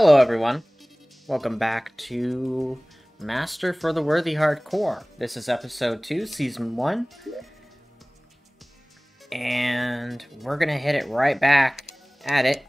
Hello, everyone. Welcome back to Master for the Worthy Hardcore. This is episode 2, season 1. And we're gonna hit it right back at it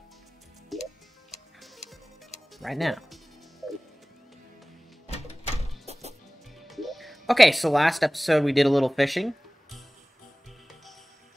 right now. Okay, so last episode we did a little fishing.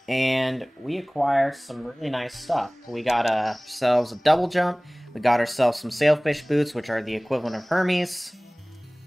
And we acquired some really nice stuff. We got ourselves a double jump. We got ourselves some sailfish boots, which are the equivalent of Hermes.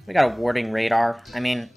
We got a warding radar. I mean,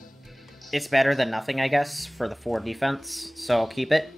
it's better than nothing, I guess, for the 4 defense, so I'll keep it.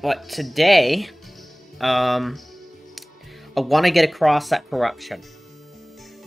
But today, um, I want to get across that corruption.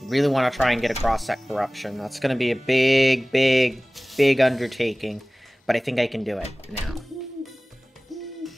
Really want to try and get across that corruption. That's going to be a big, big, big undertaking, but I think I can do it now.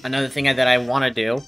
Another thing that I want to do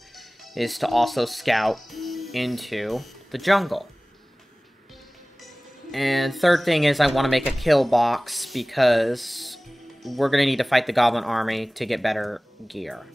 is to also scout into the jungle. And third thing is I want to make a kill box because we're going to need to fight the goblin army to get better gear.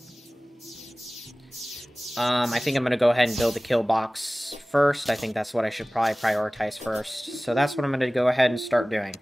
Um, I think I'm going to go ahead and build the kill box first. I think that's what I should probably prioritize first. So that's what I'm going to go ahead and start doing.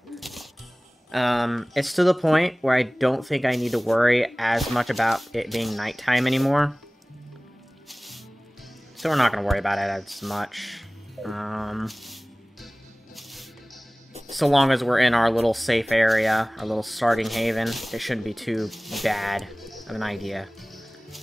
Um, it's to the point where I don't think I need to worry as much about it being nighttime anymore. So we're not going to worry about it as much. Um, so long as we're in our little safe area, our little starting haven, it shouldn't be too bad of an idea.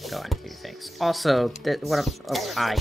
Go ahead and do things. Also, what I'm- oh, hi.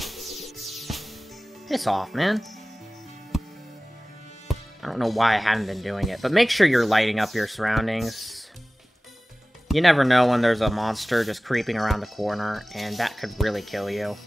Piss off, man. I don't know why I hadn't been doing it, but make sure you're lighting up your surroundings. You never know when there's a monster just creeping around the corner, and that could really kill you.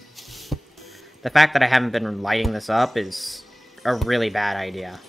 The fact that I haven't been lighting this up is a really bad idea.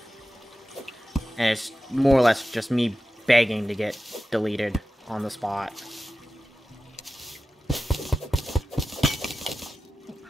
And it's more or less just me begging to get deleted on the spot.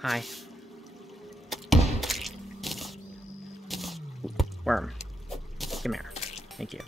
Hi. Worm. Come here. Thank you.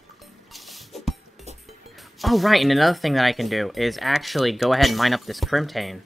Oh, right, and another thing that I can do is actually go ahead and mine up this Crimtane.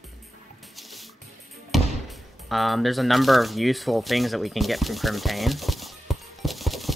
Um, there's a number of useful things that we can get from Crimtane.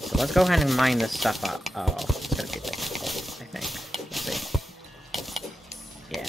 So let's go ahead and mine this stuff up. Oh, it's gonna be difficult, I think. Let's see. Yeah.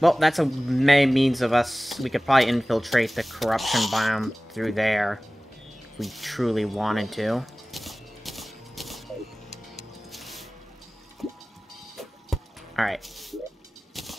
Well, that's a main means of us... We could probably infiltrate the corruption biome through there. If we truly wanted to. Alright.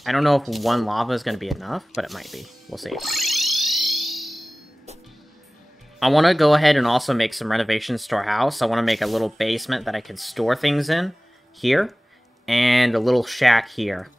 I don't know if one lava is going to be enough, but it might be. We'll see. I want to go ahead and also make some renovations to our house. I want to make a little basement that I can store things in here, and a little shack here.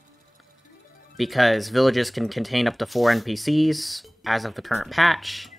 Because villages can contain up to four NPCs as of the current patch,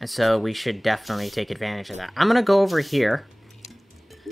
and so we should definitely take advantage of that. I'm going to go over here,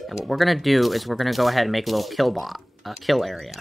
and what we're going to do is we're going to go ahead and make a little kill bot, a kill area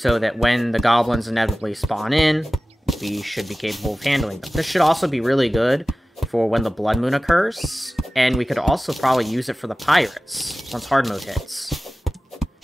so that when the goblins inevitably spawn in, we should be capable of handling them. This should also be really good for when the Blood Moon occurs, and we could also probably use it for the pirates, once hard mode hits.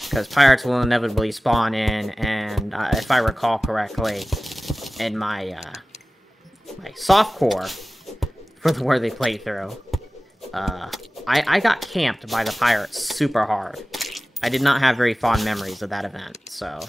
Because pirates will inevitably spawn in, and uh, if I recall correctly, in my, uh, my softcore, for the worthy playthrough, uh, I, I got camped by the pirates super hard. I did not have very fond memories of that event, so...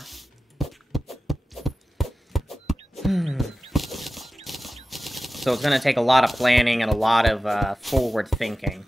So it's going to take a lot of planning and a lot of uh, forward thinking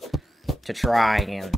to try and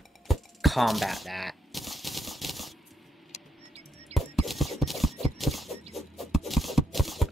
combat that.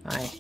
Hi.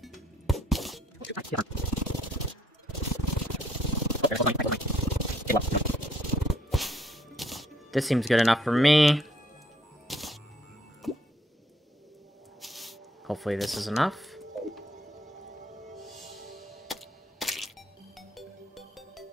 This seems good enough for me. Hopefully this is enough.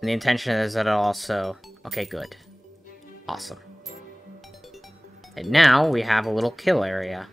And the intention is that it also... Okay, good. Awesome. And now we have a little kill area.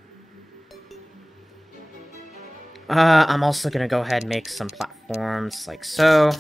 Uh, I'm also gonna go ahead and make some platforms like so.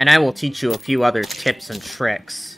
And I will teach you a few other tips and tricks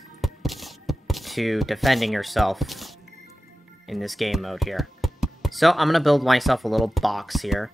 to defending yourself in this game mode here. So I'm gonna build myself a little box here.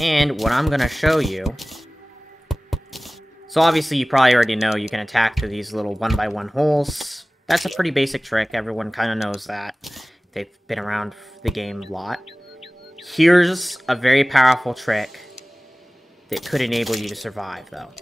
And what I'm gonna show you... So obviously you probably already know you can attack through these little one-by-one -one holes. That's a pretty basic trick, everyone kind of knows that. They've been around the game a lot. Here's a very powerful trick that could enable you to survive, though.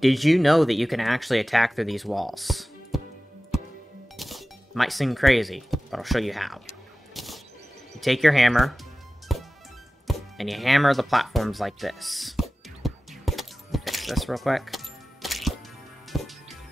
Did you know that you can actually attack through these walls? Might seem crazy, but I'll show you how. You take your hammer, and you hammer the platforms like this. Fix this real quick.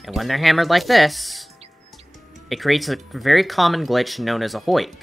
And when they're hammered like this, it creates a very common glitch known as a hoik.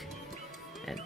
And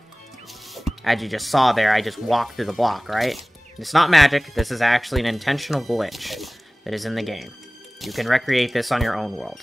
as you just saw there, I just walked through the block, right? It's not magic, this is actually an intentional glitch that is in the game. You can recreate this on your own world.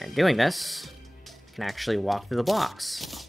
And doing this, you can actually walk through the blocks.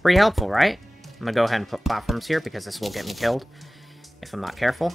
Pretty helpful, right? I'm gonna go ahead and put platforms here because this will get me killed if I'm not careful.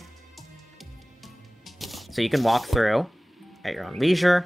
So you can walk through at your own leisure.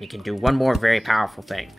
You can do one more very powerful thing.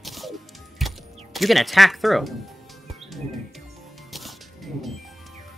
You can attack through.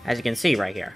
As you can see right here.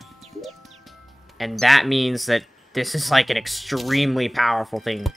And that means that this is like an extremely powerful thing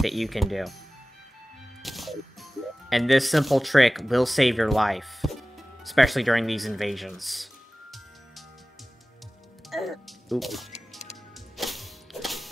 that you can do. And this simple trick will save your life. Especially during these invasions. Oop.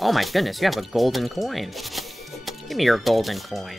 Oh my goodness, you have a golden coin. Give me your golden coin.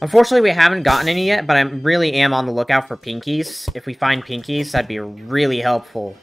Unfortunately, we haven't gotten any yet, but I really am on the lookout for pinkies. If we find pinkies, that'd be really helpful.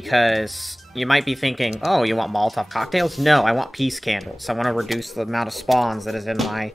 Because you might be thinking, oh, you want Molotov cocktails? No, I want peace candles. I want to reduce the amount of spawns that is in my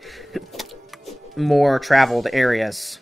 more traveled areas.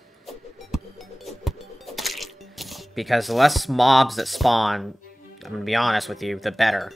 Because the less mobs that spawn, I'm going to be honest with you, the better.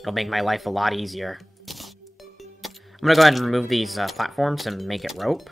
It'll make my life a lot easier. I'm gonna go ahead and remove these uh, platforms and make it rope.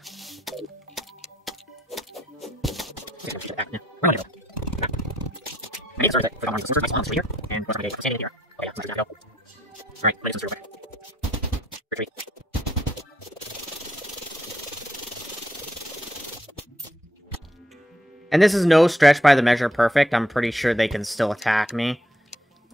And this is no stretch by the measure perfect. I'm pretty sure they can still attack me.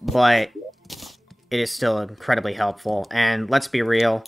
But it is still incredibly helpful. And let's be real,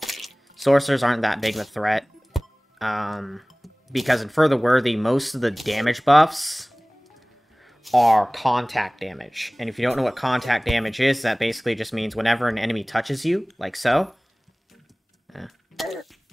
Sorcerers aren't that big of a threat. Um, because in For the Worthy, most of the damage buffs are contact damage. And if you don't know what contact damage is, that basically just means whenever an enemy touches you, like so, eh,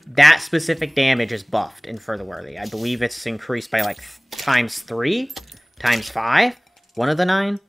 that specific damage is buffed in For the Worthy. I believe it's increased by like times three, times five, one of the nine.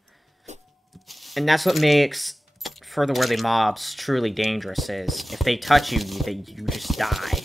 And that's what makes further where the mobs truly dangerous is. If they touch you, you, they, you just die.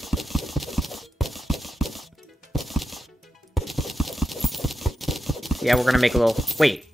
Yeah, we're gonna make a little... Wait.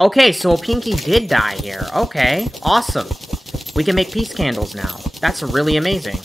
Okay, so Pinky did die here. Okay, awesome. We can make peace candles now. That's really amazing.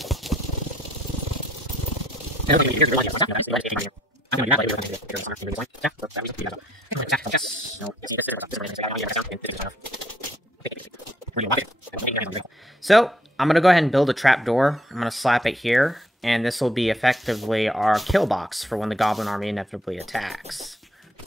So, I'm to go ahead and build a trap door. I'm to slap it here, and this will be effectively our kill box for when the Goblin Army inevitably attacks.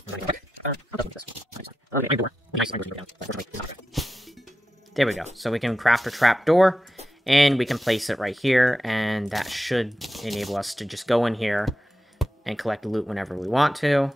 There we go. So we can craft a trap door, and we can place it right here, and that should enable us to just go in here and collect loot whenever we want to,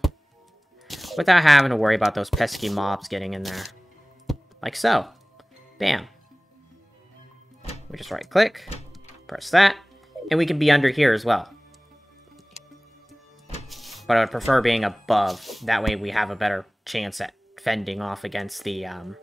without having to worry about those pesky mobs getting in there. Like so. Bam. We just right-click, press that, and we can be under here as well. But I would prefer being above. That way we have a better chance at fending off against the, um...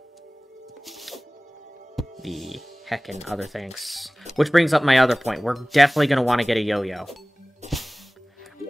The heck and other things. Which brings up my other point. We're definitely going to want to get a yo-yo.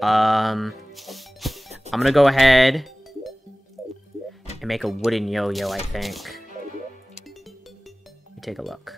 Um, I'm gonna go ahead and make a wooden yo-yo, I think. Let me take a look.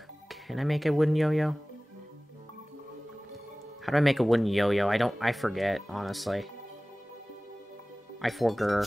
Can I make a wooden yo-yo? How do I make a wooden yo-yo? I don't- I forget, honestly. I forger.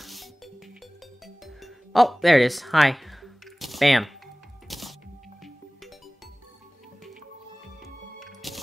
Oh, there it is. Hi. Bam.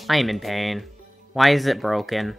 I am in pain. Why is it broken?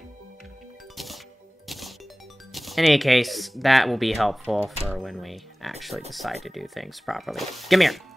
In any case, that will be helpful for when we actually decide to do things properly. Give me here!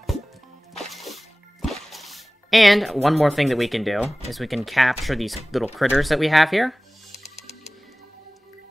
And one more thing that we can do is we can capture these little critters that we have here.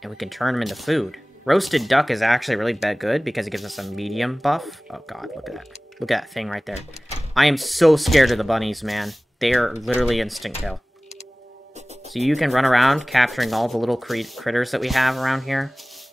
And we can turn them into food. Roasted duck is actually really good because it gives us a medium buff. Oh god, look at that. Look at that thing right there. I am so scared of the bunnies, man. They are literally instant kill. So you can run around capturing all the little crit critters that we have around here.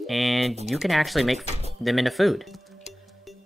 And you can actually make them into food.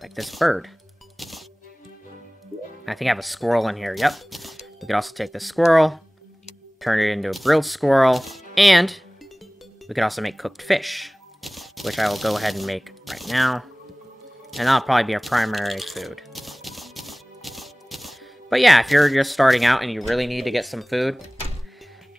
Like this bird. I think I have a squirrel in here. Yep. We could also take the squirrel, turn it into a grilled squirrel, and we could also make cooked fish, which I will go ahead and make right now. And that'll probably be our primary food. But yeah, if you're just starting out and you really need to get some food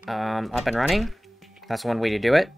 um, up and running, that's one way to do it.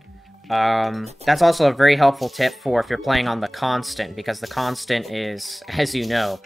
Um, that's also a very helpful tip for if you're playing on the constant, because the constant is, as you know,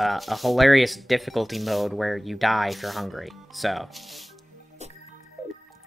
uh, a hilarious difficulty mode where you die if you're hungry. So,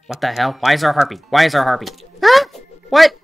what the hell? Why is our harpy? Why is our harpy? Huh? What?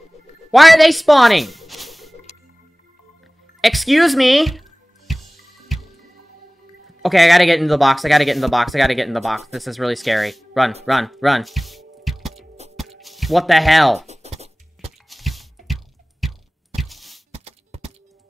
Why are they spawning? Excuse me? Okay, I gotta get into the box. I gotta get in the box. I gotta get in the box. This is really scary. Run, run, run. What the hell?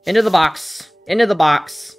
Into the box. Into the box.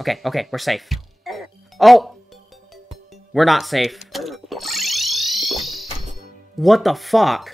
Okay, okay, we're safe. Oh! We're not safe. What the fuck?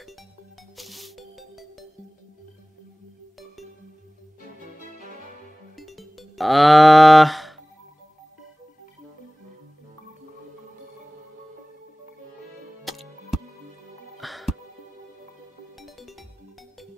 Uh...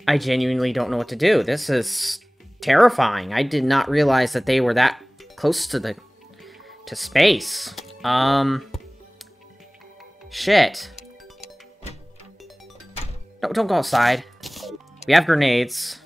I genuinely don't know what to do. This is terrifying. I did not realize that they were that close to the... to space. Um... Shit. No, don't go outside. We have grenades.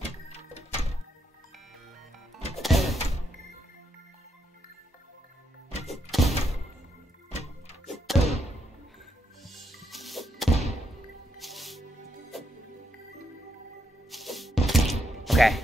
Okay.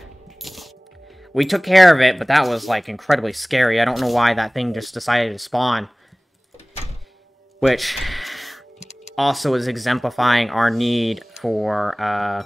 We took care of it, but that was, like, incredibly scary. I don't know why that thing just decided to spawn. Which also is exemplifying our need for, uh...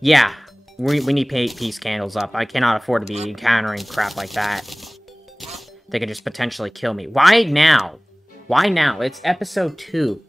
Yeah, we, we need peace candles up. I cannot afford to be encountering crap like that. They could just potentially kill me. Why now? Why now? It's episode 2.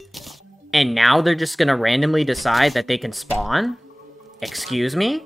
And now they're just gonna randomly decide that they can spawn? Excuse me?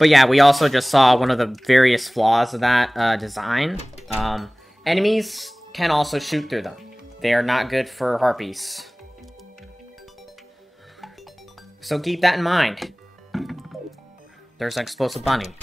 But yeah, we also just saw one of the various flaws of that uh, design. Um, enemies can also shoot through them. They are not good for harpies. So keep that in mind. There's an explosive bunny.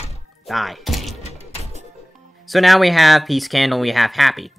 Die. So now we have Peace Candle, we have Happy.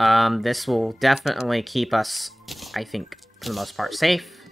Um, this will definitely keep us, I think, for the most part, safe.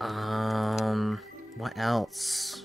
Um, what else?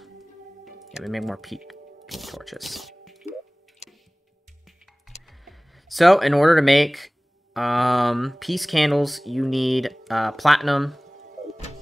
Yeah, we make more pink torches. So, in order to make um, peace candles, you need uh, platinum,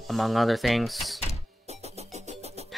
among other things.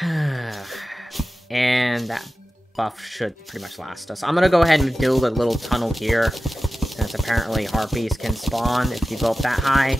and that buff should pretty much last us. I'm gonna go ahead and build a little tunnel here, since apparently harpies can spawn if you go up that high.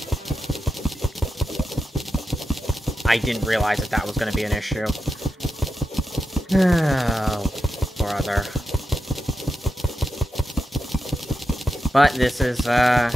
I didn't realize that that was gonna be an issue. Oh, brother. But this is, uh...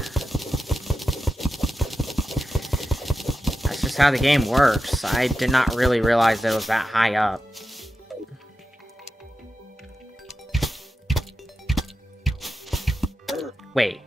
That's just how the game works. I did not really realize it was that high up. Wait.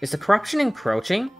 Is the corruption encroaching?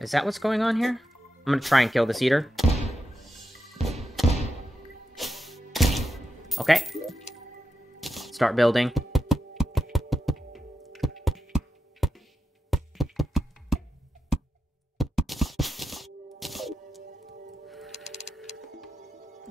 Is that what's going on here? I'm gonna try and kill this eater. Okay. start building.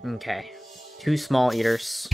Okay. Two small eaters.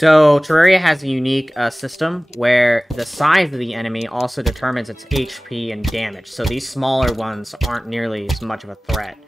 So, Terraria has a unique uh, system where the size of the enemy also determines its HP and damage. So these smaller ones aren't nearly as much of a threat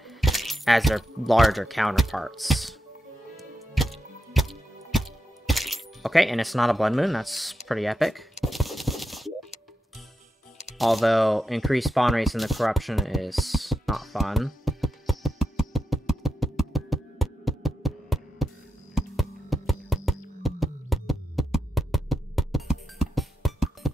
as their larger counterparts. Okay, and it's not a Blood Moon. That's pretty epic. Although, increased spawn rates in the Corruption is not fun.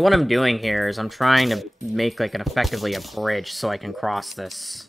So what I'm doing here is I'm trying to make like an effectively a bridge so I can cross this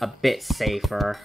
a bit safer.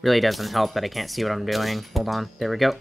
Really doesn't help that I can't see what I'm doing. Hold on. There we go.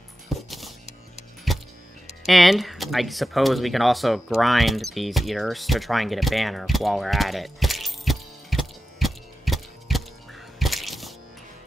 And I suppose we can also grind these eaters to try and get a banner while we're at it.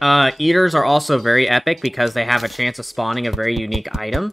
Uh, eaters are also very epic because they have a chance of spawning a very unique item,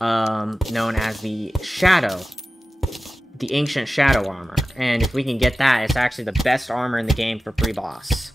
um, known as the Shadow. The Ancient Shadow Armor. And if we can get that, it's actually the best armor in the game for pre-boss.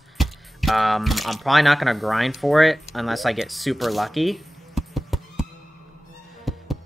Um, I'm probably not going to grind for it unless I get super lucky.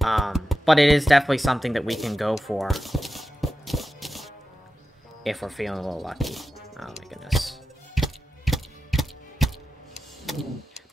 Um, but it is definitely something that we can go for. If we're feeling a little lucky. Oh my goodness.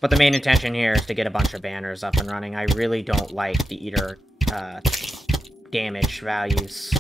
But the main intention here is to get a bunch of banners up and running. I really don't like the Eater uh, damage values.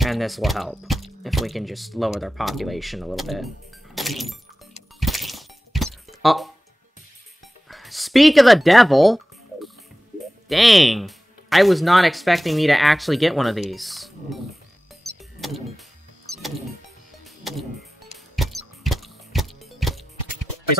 And this will help if we can just lower their population a little bit. Oh. Speak of the devil! Dang. I was not expecting me to actually get one of these. I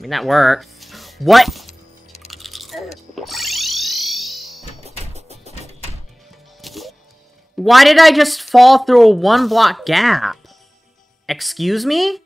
mean, that worked. What? Why did I just fall through a one block gap? Excuse me?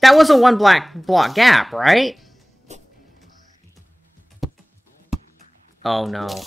That was a one black block gap, right? Oh no.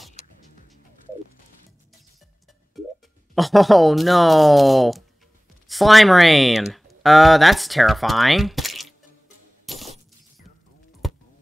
Oh no. Slime rain. Uh, that's terrifying.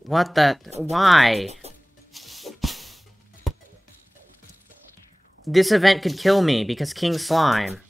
What the... Why? This event could kill me because King Slime.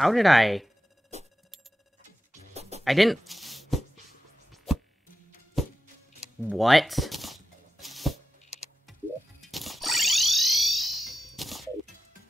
How did I... I didn't... What?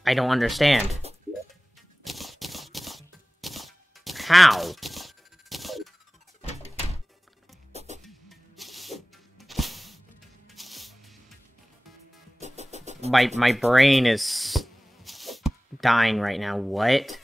I don't understand. How? My, my brain is dying right now. What?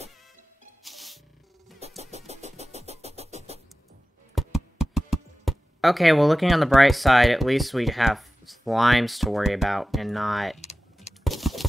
Okay, well, looking on the bright side, at least we have slimes to worry about and not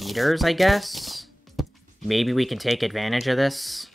eaters, I guess? Maybe we can take advantage of this?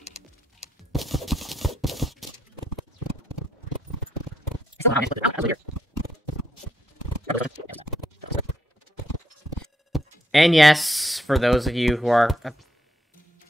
And yes, for those of you who are... Uh,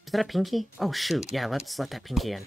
is that a pinky? Oh, shoot. Yeah, let's let that pinky in.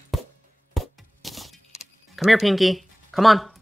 Come here, pinky. Come on.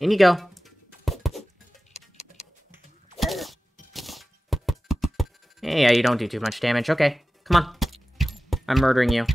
In you go. Yeah, you don't do too much damage. Okay, come on. I'm murdering you.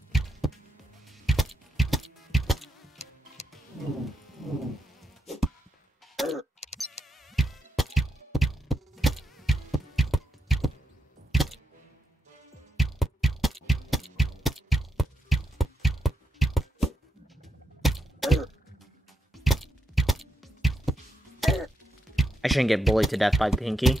I shouldn't get bullied to death by Pinky.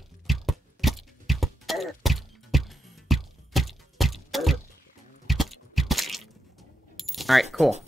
Alright, cool.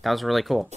That was really cool.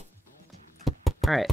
Alright.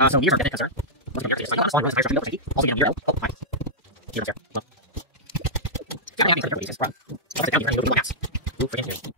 Uh, so here's our. Also, zero. Oh, fine. Zero, zero. Well. Gotta have these critical pieces, bro. Also, down here, you go to the gas. Ooh, freaking dude.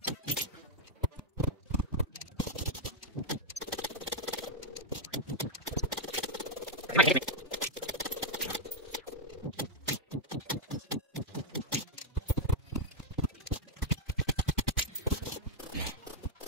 Come on, hit me.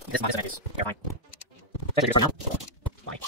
This mod is You're fine. Especially this one now. Bye.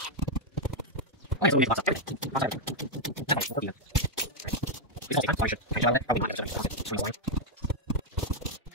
Okay, so we need to box up. Okay. Box up. That's fine. We'll work Please don't take time. Sorry, should. I should have it. Probably not. Sorry. Sorry. Sorry. Sorry.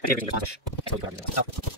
Okay, we can just push. That's what we got to do.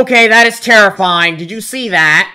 Okay, that is terrifying. Did you see that?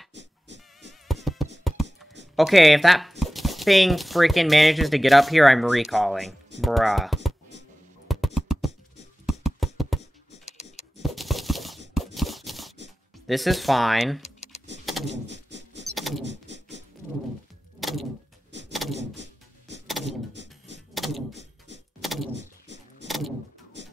Okay, if that thing freaking manages to get up here, I'm recalling. Bruh. This is fine.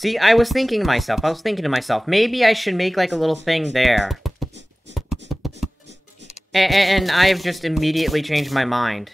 See, I was thinking to myself, I was thinking to myself, maybe I should make like a little thing there. And, I've just immediately changed my mind.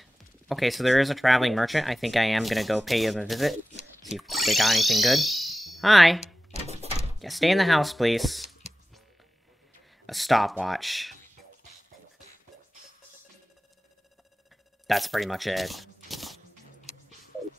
Okay, so there is a traveling merchant. I think I am gonna go pay him a visit. See if they got anything good. Hi. Yeah, stay in the house, please. A stopwatch. That's pretty much it.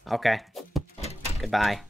Okay. Goodbye.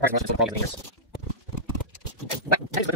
For most of the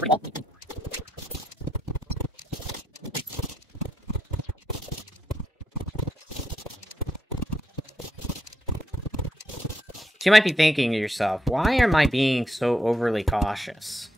wall. So you might be thinking to yourself, why am I being so overly cautious?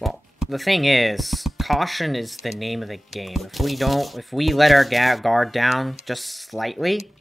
Well, the thing is, caution is the name of the game. If we don't, if we let our guard down just slightly,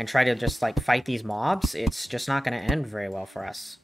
and try to just, like, fight these mobs, it's just not going to end very well for us.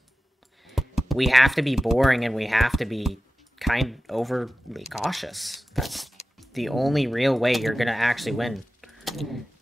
We have to be boring, and we have to be kind overly cautious. That's the only real way you're going to actually win.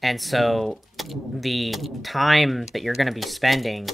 And so, the time that you're going to be spending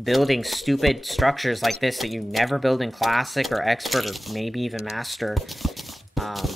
building stupid structures like this that you never build in Classic or Expert or maybe even Master, um,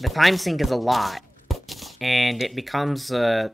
the time sink is a lot. And it becomes a,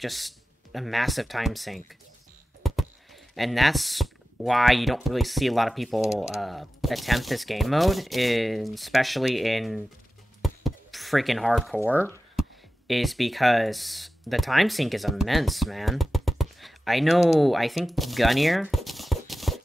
just a massive time sink. And that's why you don't really see a lot of people uh, attempt this game mode, in, especially in freaking hardcore is because the time sink is immense, man. I know, I think Gunnier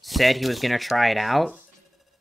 said he was going to try it out.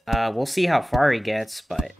Uh, we'll see how far he gets, but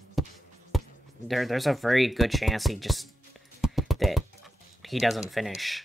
there, there's a very good chance he just, that he doesn't finish.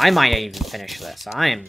I might even finish this. I am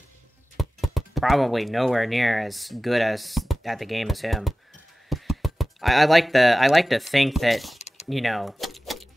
probably nowhere near as good as at the game as him. I, I like the, I like to think that, you know,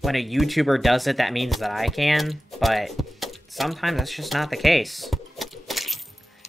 when a YouTuber does it, that means that I can, but sometimes that's just not the case.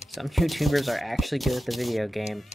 Some YouTubers are actually good at the video game,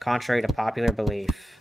contrary to popular belief.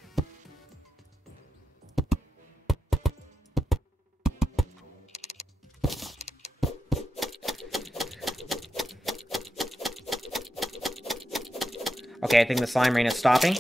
Okay, I think the slime rain is stopping.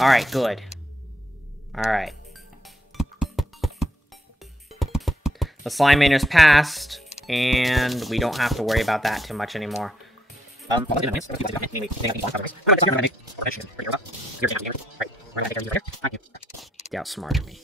Alright, good. Alright. The slime rain is passed, and we don't have to worry about that too much anymore. Um, yeah, smart me.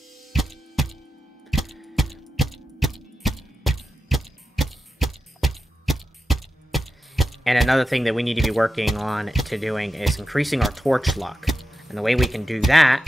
And another thing that we need to be working on to doing is increasing our torch luck. And the way we can do that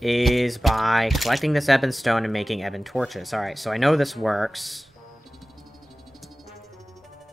is by collecting this ebon stone and making ebon torches. Alright, so I know this works.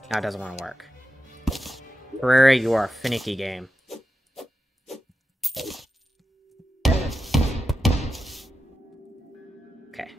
Now it doesn't want to work. Terraria, you are a finicky game. Okay.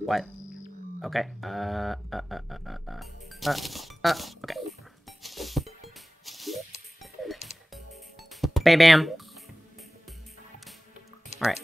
What? Okay. Uh, uh, uh, uh, uh, uh, uh, uh, okay. Bam bam. Alright.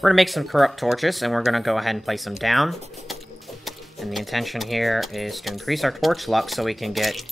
We're gonna make some corrupt torches, and we're gonna go ahead and place them down. And the intention here is to increase our torch luck so we can get...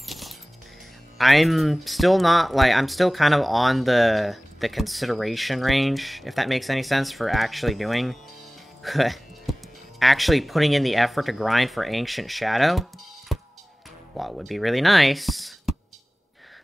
I'm still not, like, I'm still kind of on the, the consideration range, if that makes any sense, for actually doing... actually putting in the effort to grind for Ancient Shadow. Well, it would be really nice.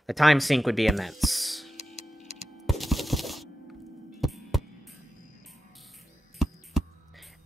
The time sink would be immense.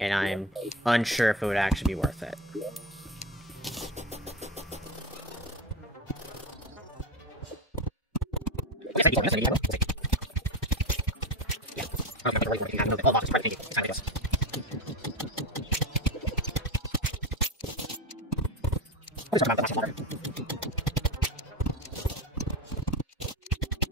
And I'm unsure if it would actually be worth it.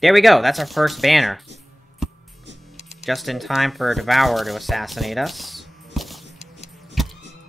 There we go, that's our first banner. Just in time for a Devourer to assassinate us.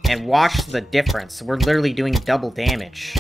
And watch the difference. We're literally doing double damage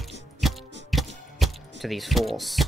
to these fools.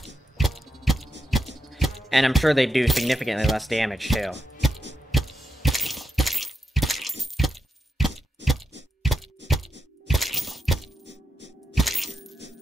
And I'm sure they do significantly less damage, too.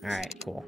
Alright, cool.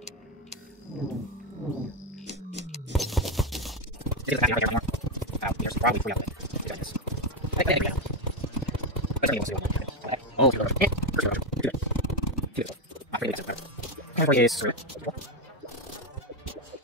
Oh,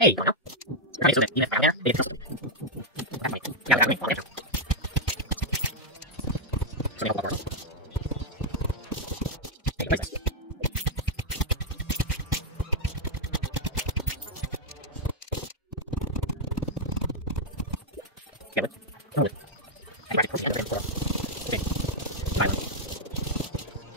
Hey,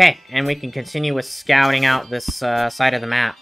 Okay, and we can continue with scouting out this uh, side of the map.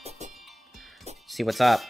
See what's up.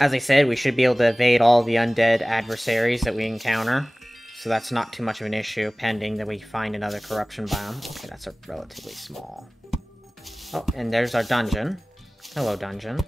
As I said, we should be able to evade all the undead adversaries that we encounter. So that's not too much of an issue, pending that we find another corruption biome. Okay, that's a relatively small. Oh, and there's our dungeon. Hello, dungeon.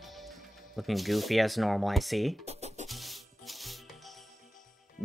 Looking goofy as normal, I see.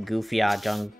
Goofy odd dung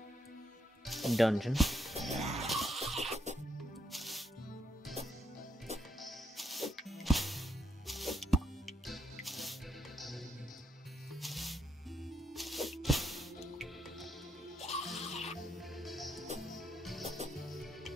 dungeon.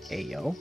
Hey, yo.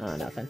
Oh, nothing.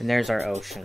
And there's our ocean.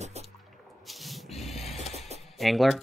Angler?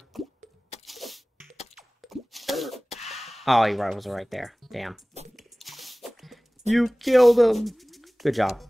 Oh, he was right there. Damn. You killed him! Good job.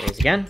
Raise again.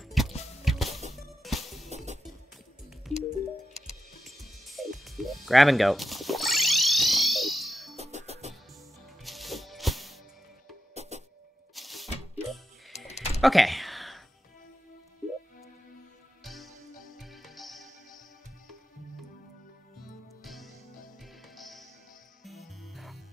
Grab and go. Okay.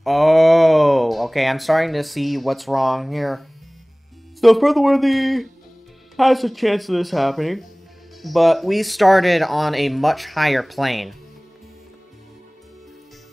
Oh, okay, I'm starting to see what's wrong here. So For the Worthy has a chance of this happening. But we started on a much higher plane.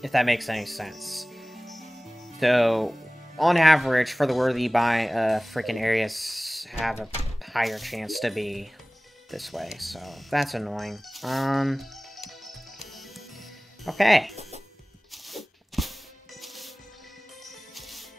if that makes any sense. So, on average, for the worthy buy, uh, freaking areas have a higher chance to be this way, so that's annoying. Um, okay.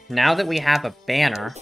Now that we have a banner,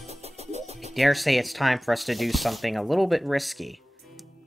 I dare say it's time for us to do something a little bit risky.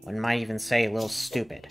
One might even say a little stupid.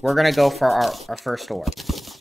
We're gonna go for our, our first orb.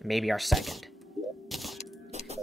Maybe our second.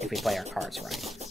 If we play our cards right.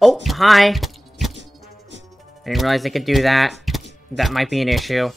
Oh, hi! I didn't realize they could do that. That might be an issue.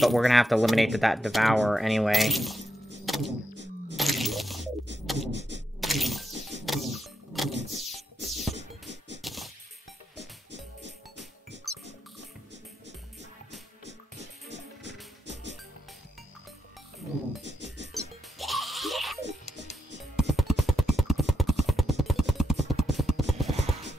But we're gonna have to eliminate that Devourer anyway.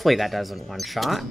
Hopefully that doesn't one-shot.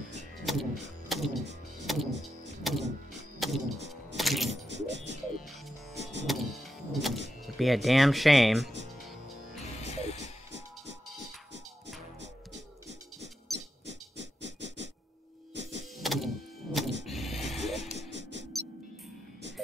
Would be a damn shame.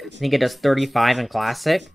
I think it does 35 in Classic.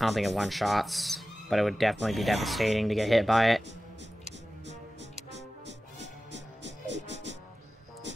I don't think it one-shots, but it would definitely be devastating to get hit by it.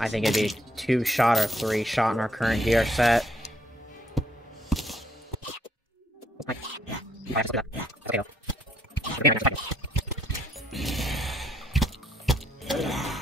I think it'd be two shot or three shot in our current gear set.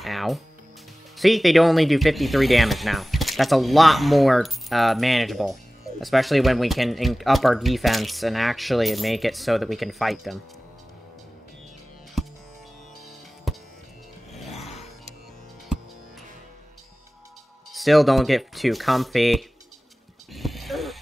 Ow. See, they only do 53 damage now. That's a lot more uh, manageable. Especially when we can up our defense and actually make it so that we can fight them. Still don't get too comfy.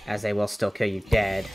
As they will still kill you dead.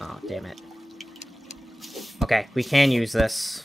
Oh, damn it. Okay, we can use this.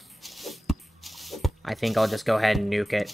I think I'll just go ahead and nuke it.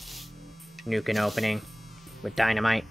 Nuke an opening with dynamite.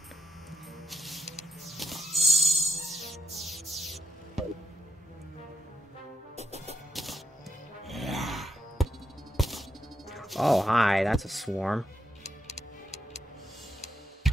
Oh, hi, that's a swarm.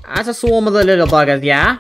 That's a swarm of the little buggers, yeah?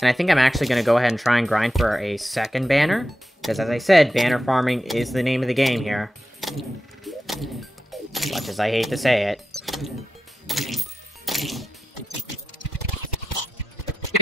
And I think I'm actually going to go ahead and try and grind for a second banner. Because as I said, banner farming is the name of the game here. As Much as I hate to say it.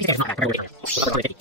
percentage is not that probability. It's probability.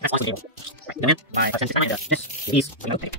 That's also table. Right, then my percentage find this is the node pair.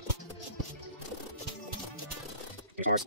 Here's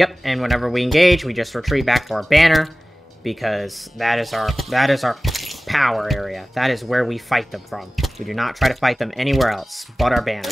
Yep, and whenever we engage, we just retreat back to our banner, because that is our that is our power area. That is where we fight them from. We do not try to fight them anywhere else but our banner.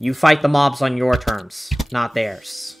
You fight the mobs on your terms, not theirs.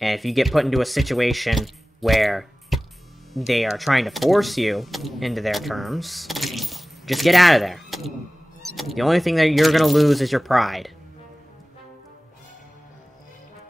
And if you get put into a situation where they are trying to force you into their terms, just get out of there. The only thing that you're gonna lose is your pride.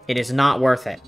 It is not worth it.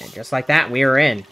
And just like that, we are in.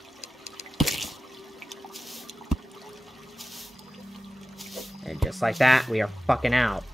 And just like that, we are fucking out.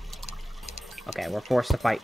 Okay, we're forced to fight.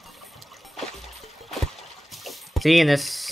See, in this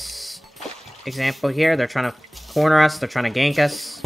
example here. They're trying to corner us. They're trying to gank us.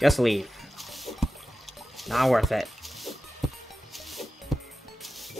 Just leave. Not worth it.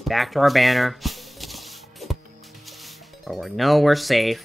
Back to our banner. Or we know we're safe.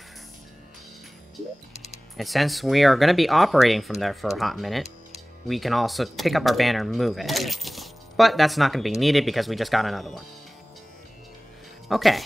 And since we are going to be operating from there for a hot minute, we can also pick up our banner and move it. But that's not going to be needed because we just got another one. Okay.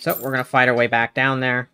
So, we're going to fight our way back down there.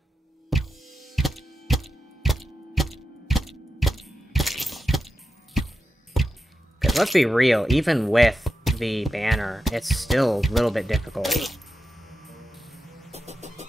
Let's be real, even with the banner, it's still a little bit difficult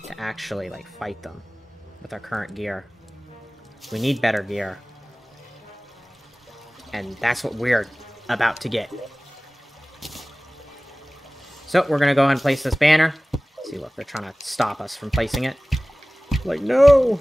to actually, like, fight them with our current gear. We need better gear. And that's what we're about to get. So, we're gonna go ahead and place this banner. See, look, they're trying to stop us from placing it. Like, no!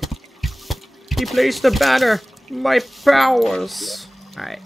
He placed the banner! My powers! Alright.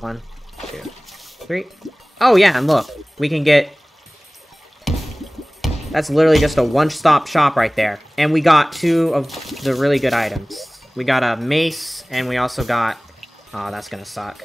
One, two, three. Oh, yeah, and look. We can get... That's literally just a one-stop shop right there. And we got two of the really good items. We got a mace, and we also got... Oh, that's gonna suck.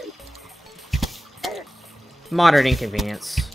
Moderate inconvenience.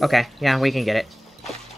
Okay, yeah, we can get it.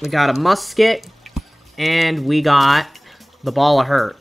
We got a musket, and we got the ball of hurt.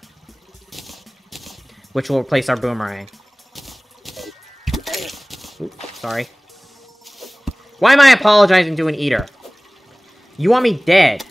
Which will replace our boomerang. Oops, sorry. Why am I apologizing to an eater? You want me dead.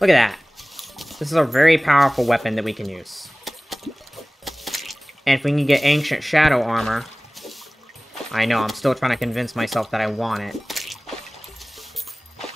Look at that. This is a very powerful weapon that we can use. And if we can get Ancient Shadow Armor... I know, I'm still trying to convince myself that I want it.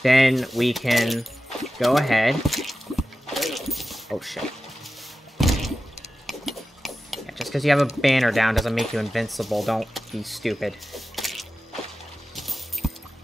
Then we can go ahead. Oh, shit. Yeah, just because you have a banner down doesn't make you invincible. Don't be stupid.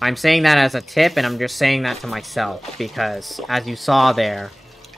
I'm saying that as a tip, and I'm just saying that to myself, because, as you saw there,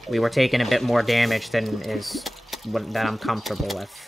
we were taking a bit more damage than is what, that I'm comfortable with.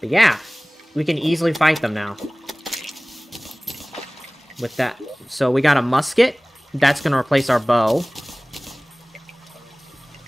But yeah, we can easily fight them now. With that. So we got a musket. That's going to replace our bow.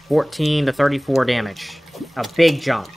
14 to 34 damage. A big jump.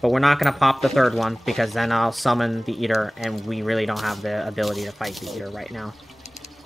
But we're not going to pop the third one, because then I'll summon the Eater, and we really don't have the ability to fight the Eater right now.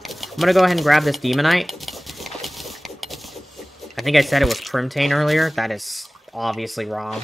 I'm going to go ahead and grab this Demonite. I think I said it was Crimtane earlier. That is obviously wrong.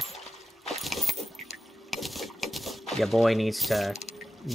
Your boy needs to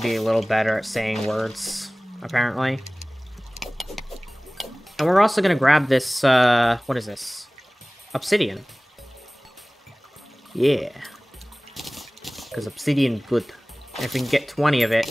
be a little better at saying words, apparently. And we're also gonna grab this, uh, what is this? Obsidian. Yeah. Because obsidian good. If we can get 20 of it,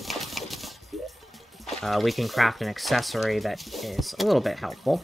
uh, we can craft an accessory that is a little bit helpful.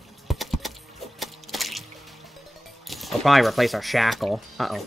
We'll probably replace our shackle. Uh-oh.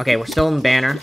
Okay, we're still in banner.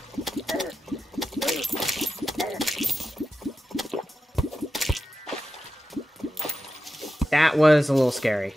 That was a little scary.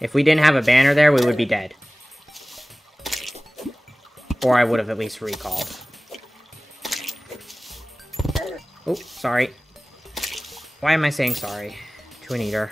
If we didn't have a banner there, we would be dead. Or I would have at least recalled. Oh, sorry. Why am I saying sorry to an eater?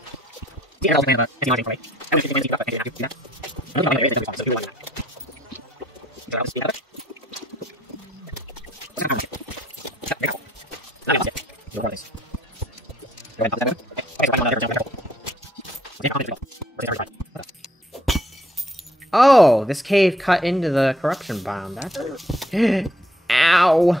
Oh, this cave cut into the corruption biome. That's... Ow!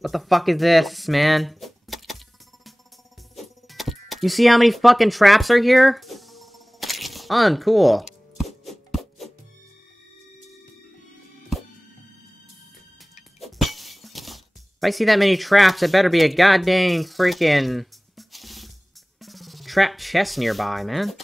What the fuck is this, man? You see how many fucking traps are here? Uncool. If I see that many traps, it better be a goddamn freaking trap chest nearby, man.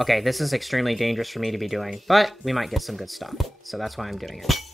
Okay, this is extremely dangerous for me to be doing, but we might get some good stuff. So that's why I'm doing it.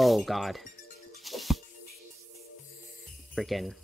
Oh, God. Freaking...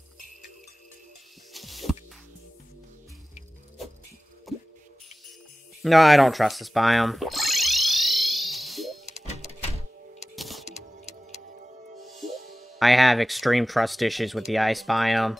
No, I don't trust this biome. I have extreme trust issues with the ice biome.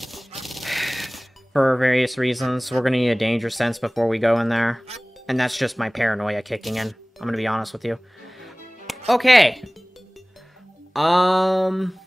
For various reasons. We're gonna need a danger sense before we go in there. And that's just my paranoia kicking in. I'm gonna be honest with you. Okay. Um...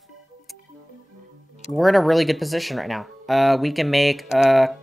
We're in a really good position right now. Uh, we can make, uh...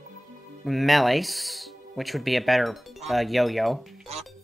Malaise, which would be a better, uh, yo-yo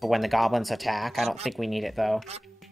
for when the goblins attack. I don't think we need it, though.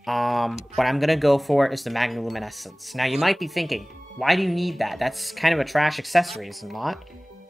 Um, what I'm gonna go for is the Magnoluminescence. Now, you might be thinking, why do you need that? That's kind of a trash accessory, is it not?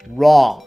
Wrong.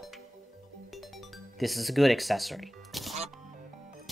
This is a good accessory.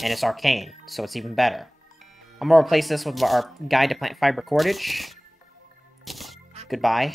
And it's arcane, so it's even better. I'm gonna replace this with our Guide to Plant Fiber Cordage. Goodbye.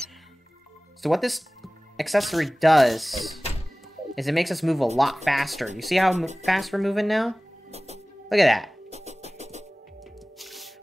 So what this accessory does is it makes us move a lot faster. You see how fast we're moving now? Look at that.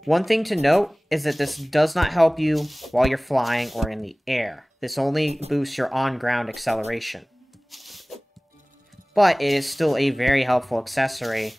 One thing to note is that this does not help you while you're flying or in the air. This only boosts your on-ground acceleration. But it is still a very helpful accessory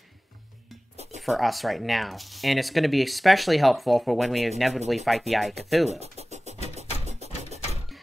for us right now. And it's going to be especially helpful for when we inevitably fight the Eye of Cthulhu.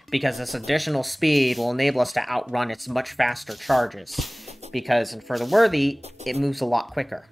Because this additional speed will enable us to outrun its much faster charges. Because in For the Worthy, it moves a lot quicker.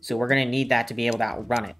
So we're going to need that to be able to outrun it.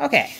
Okay.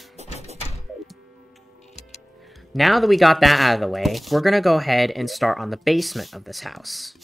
Now that we got that out of the way, we're going to go ahead and start on the basement of this house.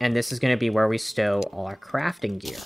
And this is going to be where we stow all our crafting gear.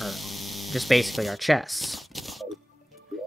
Or just basically our chests.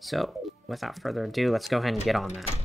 So, without further ado, let's go ahead and get on that.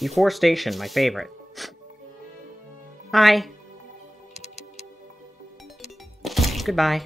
Deforestation, my favorite. Hi. Goodbye.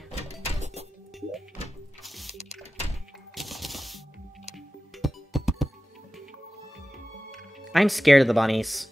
I'm scared of the bunnies.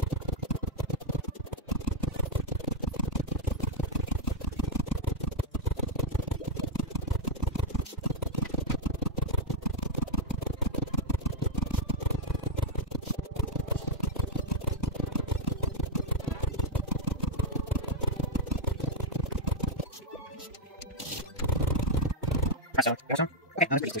That's pretty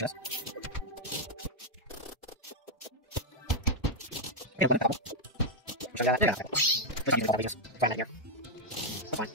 Okay, Show you that. There you go. Let's Find that here. That's fine.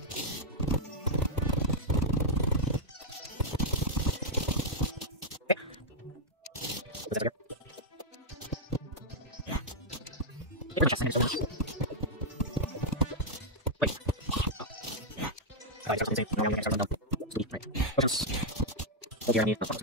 Okay. What's here? Yeah. Wait. Oh. Yeah. I just say, no, I'm going to Sweet, right. Okay. Underneath the bottom. Okay.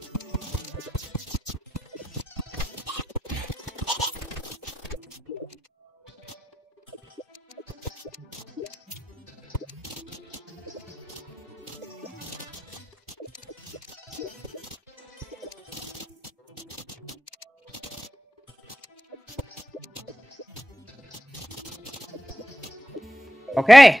Okay,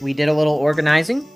we did a little organizing.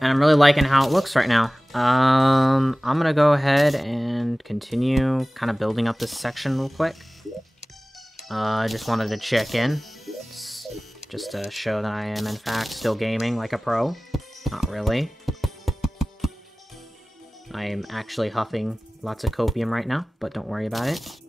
And I'm really liking how it looks right now. Um, I'm gonna go ahead and continue kind of building up this section real quick. Uh, I just wanted to check in. Just to show that I am, in fact, still gaming like a pro. Not really. I am actually huffing lots of copium right now, but don't worry about it.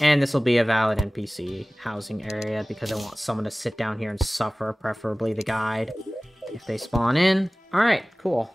And this will be a valid NPC housing area because I want someone to sit down here and suffer, preferably the guide, if they spawn in. Alright, cool.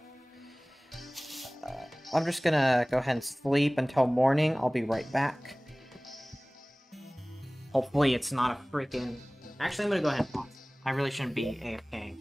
Uh, I'm just gonna go ahead and sleep until morning. I'll be right back. Hopefully it's not a freaking... Actually, I'm gonna go ahead and pause. I really shouldn't be AFK.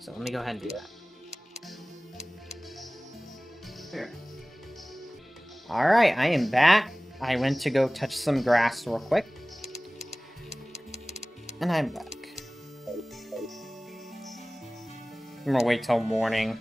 So let me go ahead and do that. Here. Alright, I am back. I went to go touch some grass real quick. And I'm back. I'm gonna wait till morning.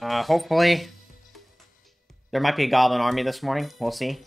Uh, hopefully... There might be a goblin army this morning. We'll see.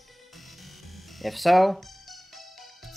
If so,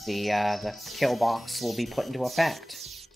the, uh, the kill box will be put into effect.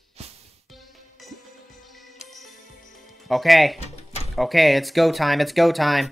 Okay. Okay, it's go time, it's go time.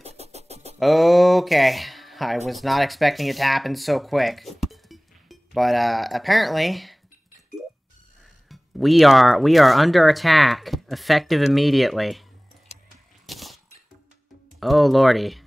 Okay. I was not expecting it to happen so quick. But, uh, apparently... We are, we are under attack. Effective immediately. Oh, lordy.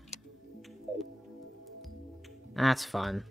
That's fun.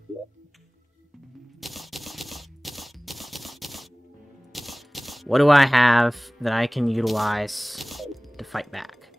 What do I have that I can utilize to fight back?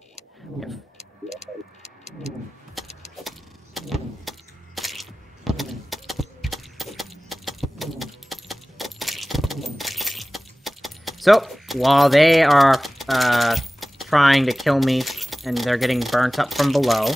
So, while they are uh, trying to kill me and they're getting burnt up from below,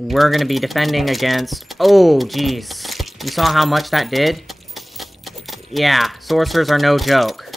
we're going to be defending against... Oh, jeez. You saw how much that did? Yeah, sorcerers are no joke.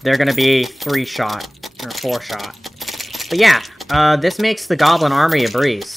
They're gonna be three-shot, or four-shot. But yeah, uh, this makes the Goblin Army a breeze.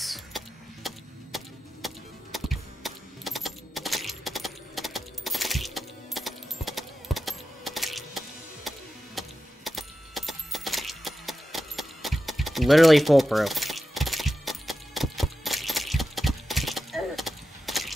Literally foolproof.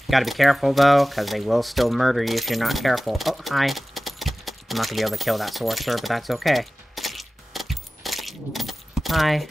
Gotta be careful, though, because they will still murder you if you're not careful. Oh, hi. I'm not gonna be able to kill that sorcerer, but that's okay. Hi.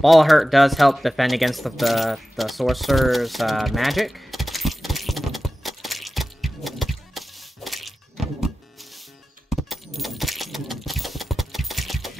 Ball Hurt does help defend against the, the, the sorcerer's uh, magic.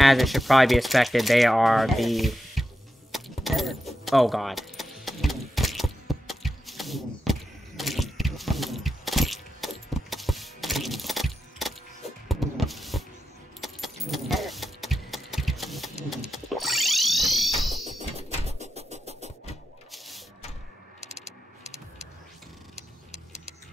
As it should probably be expected, they are the... Oh god.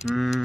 Hmm.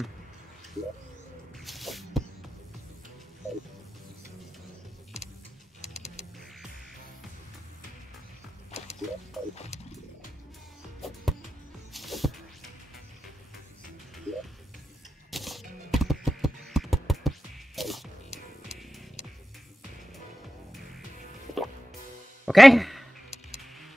Okay.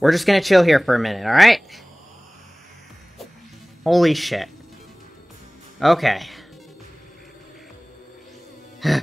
We're just gonna chill here for a minute, alright? Holy shit. Okay.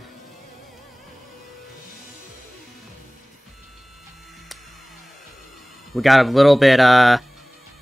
we got a little bit, uh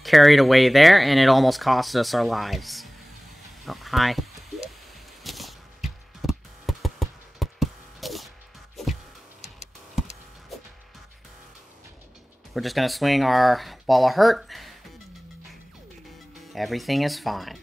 carried away there, and it almost cost us our lives. Oh, hi. We're just gonna swing our ball of hurt. Everything is fine.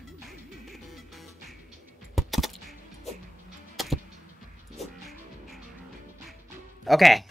Okay.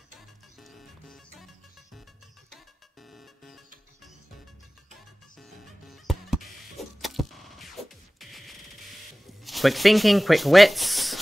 Quick thinking, quick wits.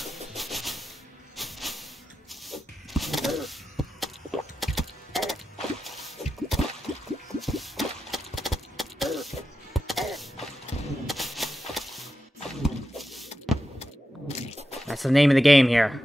That's the name of the game here.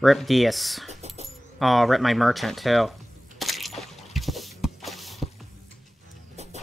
Rip Dias. Oh, rip my merchant, too.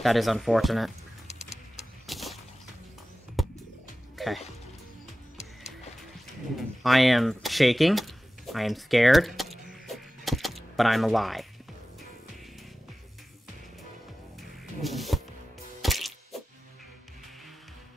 That is unfortunate. I am shaking. I am scared. But I'm alive.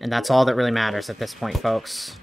And that's all that really matters at this point, folks.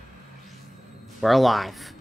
We're alive.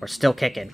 We're still kicking.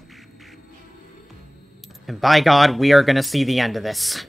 And by God, we are gonna see the end of this.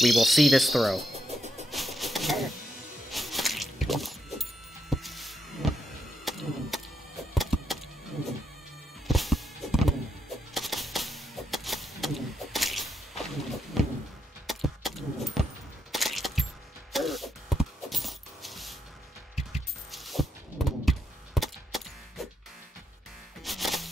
We will see this through.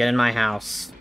Get in my house.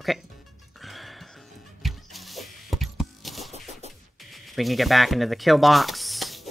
Okay. We can get back into the kill box.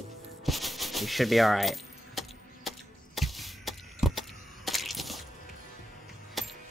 We should be alright.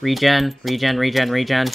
Regen, regen, regen, regen.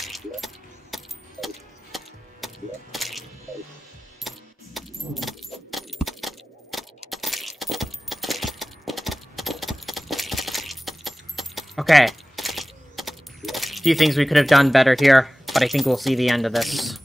Few things we could have done better here, but I think we'll see the end of this.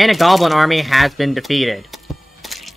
And a goblin army has been defeated.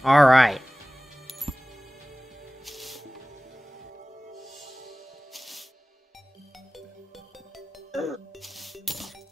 Alright.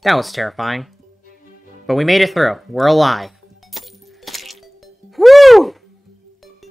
That was terrifying. But we made it through. We're alive. Woo!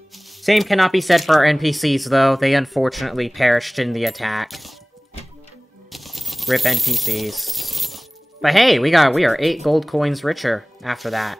Same cannot be said for our NPCs, though. They unfortunately perished in the attack. Rip NPCs. But hey, we got we are eight gold coins richer after that.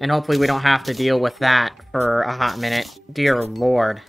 And hopefully we don't have to deal with that for a hot minute. Dear lord.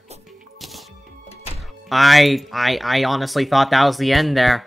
I, I, I honestly thought that was the end there.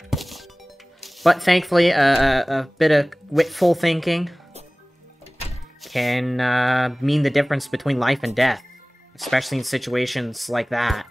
But thankfully, uh, a, a bit of witful thinking can uh, mean the difference between life and death. Especially in situations like that.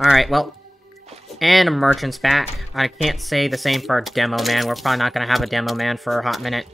Alright, well, and a merchant's back. I can't say the same for a demo man. We're probably not going to have a demo man for a hot minute.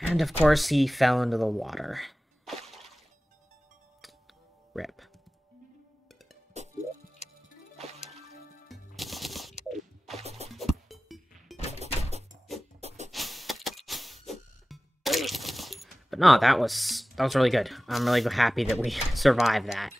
And of course, he fell into the water. Rip. But no, that was that was really good. I'm really happy that we survived that.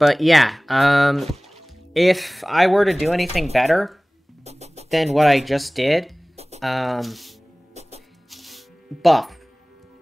But yeah, um, if I were to do anything better than what I just did, um, buff.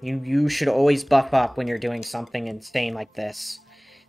You you should always buff up when you're doing something insane like this.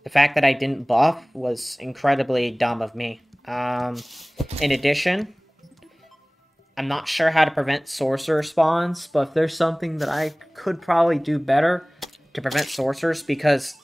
The fact that I didn't buff was incredibly dumb of me. Um, in addition, I'm not sure how to prevent sorcerer spawns, but if there's something that I could probably do better to prevent sorcerers, because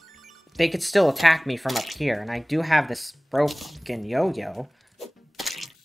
they could still attack me from up here, and I do have this broken yo-yo.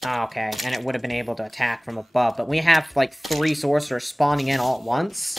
Oh, okay, and it would have been able to attack from above, but we have, like, three sorcerers spawning in all at once.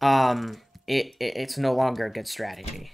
Um, it, it it's no longer a good strategy.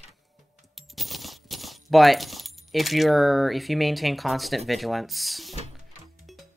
But if you're if you maintain constant vigilance,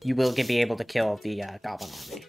you will be able to kill the uh, goblin army.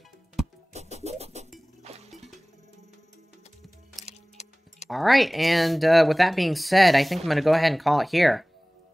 Alright, and uh, with that being said, I think I'm going to go ahead and call it here.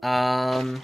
Um,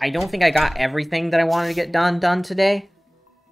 I don't think I got everything that I wanted to get done done today.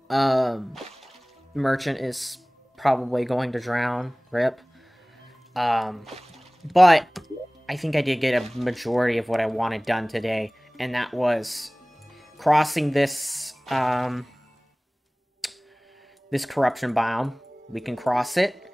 Um, Merchant is probably going to drown. Rip. Um, but I think I did get a majority of what I wanted done today, and that was crossing this, um, this corruption biome. We can cross it.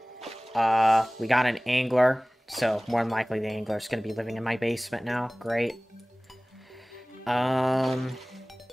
Uh, we got an angler, so more than likely the angler is going to be living in my basement now. Great. Um,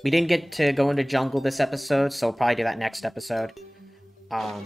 we didn't get to go into jungle this episode, so we'll probably do that next episode. Um,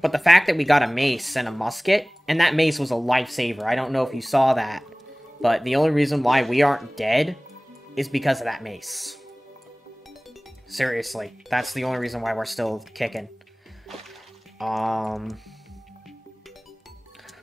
but the fact that we got a mace and a musket, and that mace was a lifesaver. I don't know if you saw that, but the only reason why we aren't dead is because of that mace. Seriously, that's the only reason why we're still kicking. Um,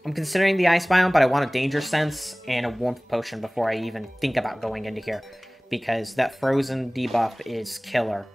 I'm considering the ice biome, but I want a danger sense and a warmth potion before I even think about going into here. Because that frozen debuff is killer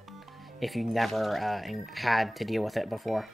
if you never uh, had to deal with it before.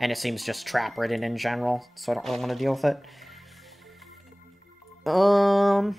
And it seems just trap-ridden in general, so I don't really want to deal with it. Um...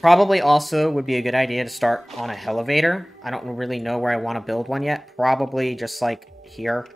Probably also would be a good idea to start on a elevator. I don't really know where I want to build one yet. Probably just like here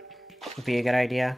would be a good idea.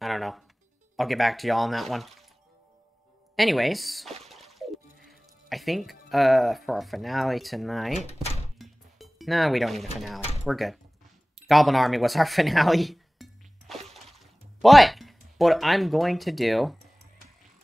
I don't know. I'll get back to y'all on that one. Anyways, I think uh, for our finale tonight... No, we don't need a finale. We're good. Goblin Army was our finale. But, what I'm going to do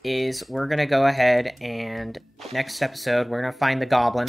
is we're going to go ahead and next episode, we're going to find the Goblin.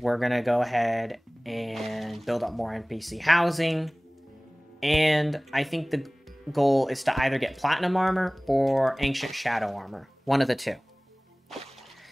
We're going to go ahead and build up more NPC housing. And I think the goal is to either get Platinum Armor or Ancient Shadow Armor. One of the two.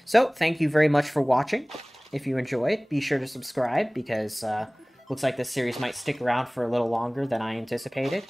So, thank you very much for watching. If you enjoyed, be sure to subscribe because uh, looks like this series might stick around for a little longer than I anticipated.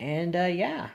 And uh, yeah,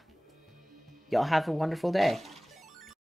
y'all have a wonderful day.